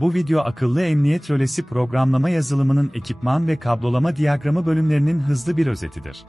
Bu video akıllı emniyet rölesi programlama yazılımının ekipman ve kablolama diyagramı bölümlerinin hızlı bir özetidir.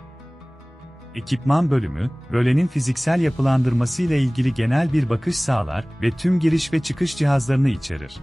Ekipman bölümü, rölenin fiziksel yapılandırması ile ilgili genel bir bakış sağlar ve tüm giriş ve çıkış cihazlarını içerir.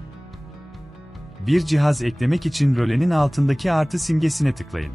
Bir cihaz eklemek için rölenin altındaki artı simgesine tıklayın.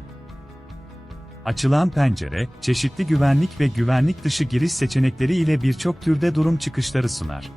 Açılan pencere, çeşitli güvenlik ve güvenlik dışı giriş seçenekleri ile birçok türde durum çıkışları sunar.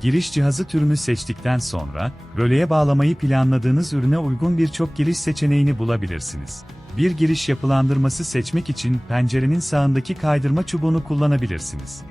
Giriş cihazı türünü seçtikten sonra, röleye bağlamayı planladığınız ürüne uygun birçok giriş seçeneğini bulabilirsiniz. Bir giriş yapılandırması seçmek için pencerenin sağındaki kaydırma çubuğunu kullanabilirsiniz.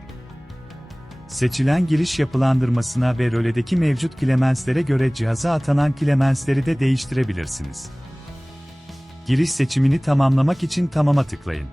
Seçilen giriş yapılandırmasına ve röledeki mevcut klemenslere göre cihaza atanan klemensleri de değiştirebilirsiniz. Giriş seçimini tamamlamak için tamama tıklayın.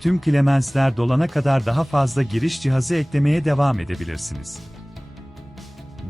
Tüm klemensler dolana kadar daha fazla giriş cihazı eklemeye devam edebilirsiniz.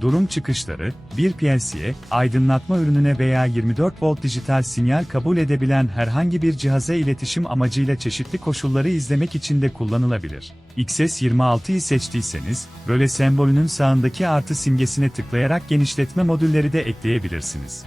Durum çıkışları, bir PLC'ye, aydınlatma ürününe veya 24 volt dijital sinyal kabul edebilen herhangi bir cihaza iletişim amacıyla çeşitli koşulları izlemek için de kullanılabilir. XS26'yı seçtiyseniz, röle sembolünün sağındaki artı simgesine tıklayarak genişletme modülleri de ekleyebilirsiniz.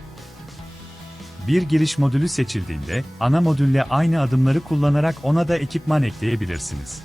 Bir giriş modülü seçildiğinde, ana modülle aynı adımları kullanarak ona da ekipman ekleyebilirsiniz.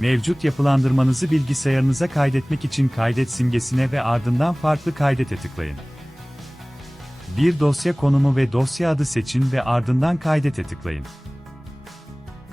Mevcut yapılandırmanızı bilgisayarınıza kaydetmek için kaydet simgesine ve ardından farklı kaydete tıklayın. Bir dosya konumu ve dosya adı seçin ve ardından kaydete tıklayın.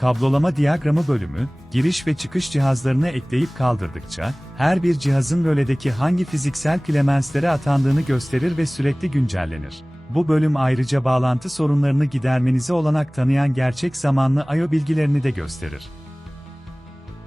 Kablolama diyagramı bölümü, giriş ve çıkış cihazlarını ekleyip kaldırdıkça, her bir cihazın röledeki hangi fiziksel klemenslere atandığını gösterir ve sürekli güncellenir. Bu bölüm ayrıca bağlantı sorunlarını gidermenize olanak tanıyan gerçek zamanlı I.O. bilgilerini de gösterir.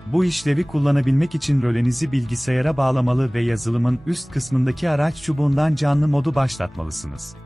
Bu işlevi kullanabilmek için rölenizi bilgisayara bağlamalı ve yazılımın üst kısmındaki araç çubuğundan canlı modu başlatmalısınız.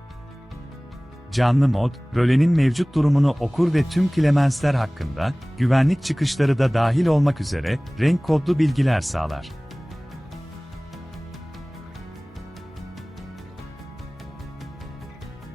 Canlı mod, rölenin mevcut durumunu okur ve tüm klemensler hakkında, güvenlik çıkışları da dahil olmak üzere, renk kodlu bilgiler sağlar.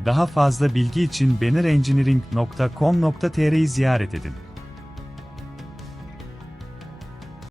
Daha fazla bilgi için bannerengineering.com.tr'yi ziyaret edin.